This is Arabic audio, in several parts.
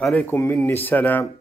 عليكم مني السلام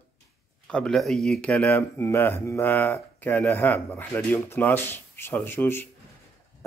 قبل أي كلام مهما كان هام. رحلة اليوم 12 شهر جوج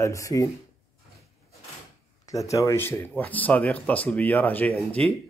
2023 واحد الصديق اتصل بيا راه جاي عندي.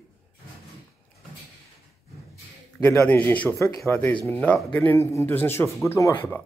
قال لي غادي نجي نشوفك راه دايز منا. قال لي ندوز نشوفك قلت له مرحبا.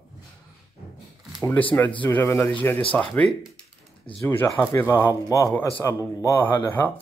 وملي سمعت الزوجة بان غادي يجي عندي صاحبي. الزوجة حفظها الله وأسأل الله لها.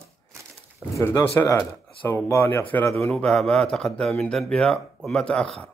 الفردوس الأعلى أسأل الله أن يغفر ذنوبها ما تقدم من ذنبها وما تأخر.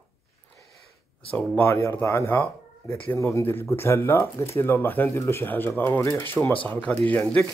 أسأل الله أن يرضى عنها. قالت لي نوض ندير قلت لها لا. قالت لي لا والله ندير له شي حاجة ضروري حشومة صاحبك غادي يجي عندك.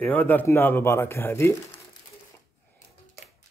ايوا دارت لنا بالبركة هذه.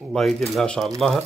الله يدير لها إن شاء الله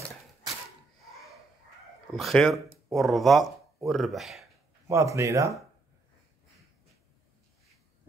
الخير والرضا والربح. ما ضلينا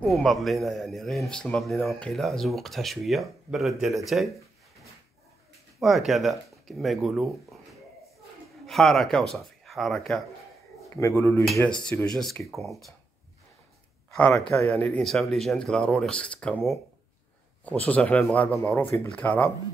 ومضلينا يعني غير نفس المضلينا وقيلا زوقتها شوية برد ديال اتاي وهكذا كما يقولوا حركة وصافي. حركة كما يقولوا le geste c'est le geste qui compte. حركة يعني الإنسان اللي يجي عندك ضروري خصك تكرمو. خصوصا حنا المغاربة معروفين بالكرم.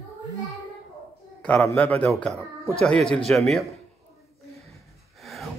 كرم ما بعده كرم. وتحياتي للجميع.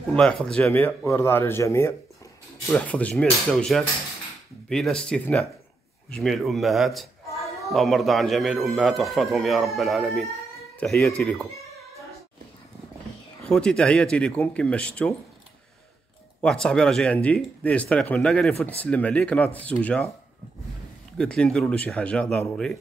والله يحفظ الجميع ويرضى على الجميع. ويحفظ جميع الزوجات. بلا استثناء. جميع الأمهات اللهم ارضى عن جميع الأمهات واحفظهم يا رب العالمين. تحياتي لكم. خوتي تحياتي لكم. كما شفتوا واحد صاحبي راه جاي عندي دايز طريق منا قال لي نفوت نسلم عليك ناضت الزوجة. قلت لي نديروا له شي حاجة ضروري.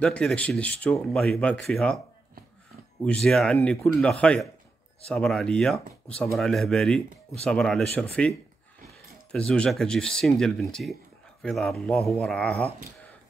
درت لي داكشي اللي شفتو الله يبارك فيها ويجزيها عني كل خير. صبر عليا وصبر على هبالي وصبر على شرفي. فالزوجة كتجي في السن ديال بنتي. حفظها الله ورعاها.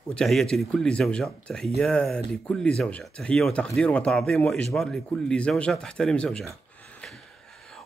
وتحياتي لكل زوجة. تحية لكل زوجة. تحية وتقدير وتعظيم وإجبار لكل زوجة تحترم زوجها.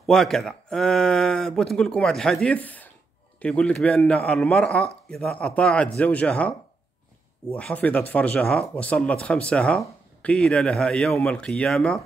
وهكذا. أه بغيت نقول لكم واحد الحديث. كيقول لك بأن المرأة إذا أطاعت زوجها وحفظت فرجها وصلت خمسها قيل لها يوم القيامة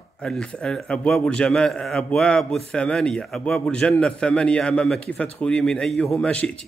أبواب الجمال أبواب الثمانية أبواب الجنة الثمانية أمامك فادخلي من أيهما شئت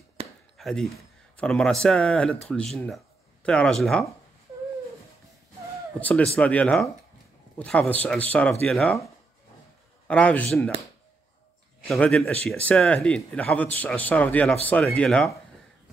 حديث. فالمرأة سهلة تدخل الجنة. طيع راجلها وتصلي الصلاة ديالها وتحافظ على الشرف ديالها. راها في الجنة. ثلاثة ديال الأشياء ساهلين. إلا حافظت على الشرف ديالها في الصالح ديالها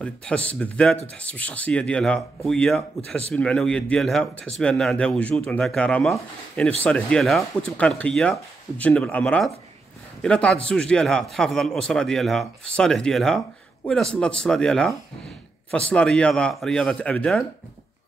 غادي تحس بالذات وتحس بالشخصية ديالها قوية وتحس بالمعنويات ديالها وتحس بأن عندها وجود وعندها كرامة يعني في الصالح ديالها وتبقى نقية وتجنب الأمراض. إلا طاعت الزوج ديالها تحافظ على الأسرة ديالها في الصالح ديالها وإلا صلات الصلاة ديالها. فالصلاه رياضة رياضة أبدان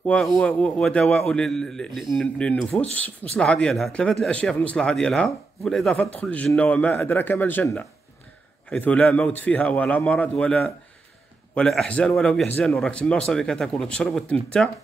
ودواء للنفوس في المصلحه ديالها. ثلاثة الأشياء في المصلحة ديالها وبالاضافه تدخل الجنة وما أدراك ما الجنة حيث لا موت فيها ولا مرض ولا ولا أحزان ولا هم يحزنون. راك تما صافي كتاكل وتشرب وتمتع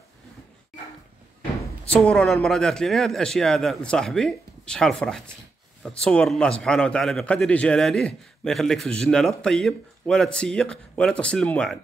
تصوروا أنا المراه دارت لي غير هاد الأشياء هذا لصاحبي. شحال فرحت. تصور الله سبحانه وتعالى بقدر جلاله ما يخليك في الجنة لا تطيب ولا تسيق ولا تغسل المواعن.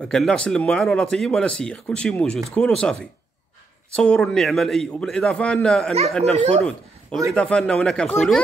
ما كان لا غسل المواعن ولا طيب ولا سيق. كل شيء موجود. كل وصافي تصوروا النعمة الاي وبالإضافة ان ان, أن الخلود. وبالإضافة أن هناك الخلود.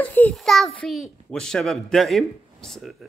والشباب الدائم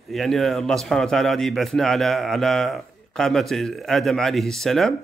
يعني الله سبحانه وتعالى غادي يبعثنا على على قامة آدم عليه السلام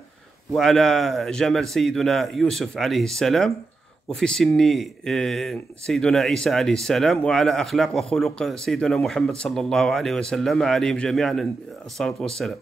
وعلى جمال سيدنا يوسف عليه السلام وفي سن آه، سيدنا عيسى عليه السلام وعلى أخلاق وخلق سيدنا محمد صلى الله عليه وسلم عليهم جميعا الصلاة والسلام.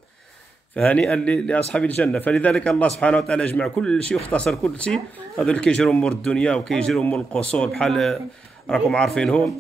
فهنيئا لأصحاب الجنة. فلذلك الله سبحانه وتعالى جمع كل شيء واختصر كل شيء. هذول كيجروا امور الدنيا وكيجروا امور القصور بحال راكم عارفينهم.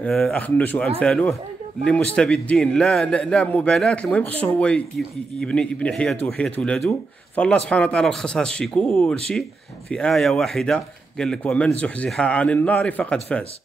آه، اخنش وامثاله لمستبدين لا لا, لا مبالاة المهم خصو هو يبني يبني حياته وحياة ولاده. فالله سبحانه وتعالى لخص هذا الشيء كل شيء في آية واحدة قال لك ومن زحزح عن النار فقد فاز.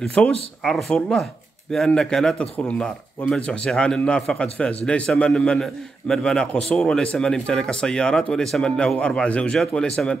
الفوز عرفوا الله بأنك لا تدخل النار. ومن زحزح عن النار فقد فاز. ليس من من من بنى قصور وليس من امتلك سيارات وليس من له أربع زوجات وليس من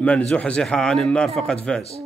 من زحزح عن النار فقد فاز.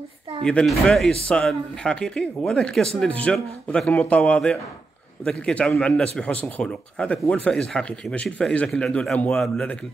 إذا الفائز الحقيقي هو ذاك اللي كيصلي الفجر وذاك المتواضع وذاك اللي كيتعامل مع الناس بحسن خلق. هذاك هو الفائز الحقيقي. ماشي الفائز اللي عنده الأموال ولا ذاك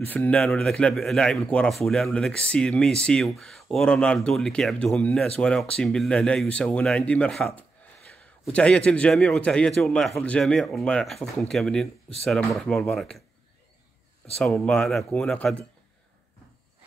الفنان ولا ذاك لاعب الكرة فلان ولا ذاك السي ميسي ورونالدو اللي كيعبدهم الناس. ولا أقسم بالله لا يساوون عندي مرحاض. وتحياتي للجميع وتحياتي والله يحفظ الجميع والله يحفظكم كاملين. والسلام ورحمه والبركة. نسأل الله أن أكون قد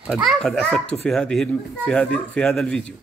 قد قد أفدت في هذه في هذه في هذا الفيديو.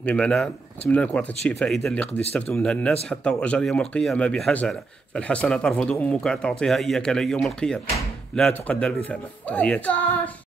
بمعنى نتمنى نكون عطيت شيء فائدة اللي قد يستفدوا منها الناس حتى واجر يوم القيامة بحسنه فالحسنة ترفض أمك تعطيها إياك يوم القيامة. لا تقدر بثمن. تحياتي. gosh.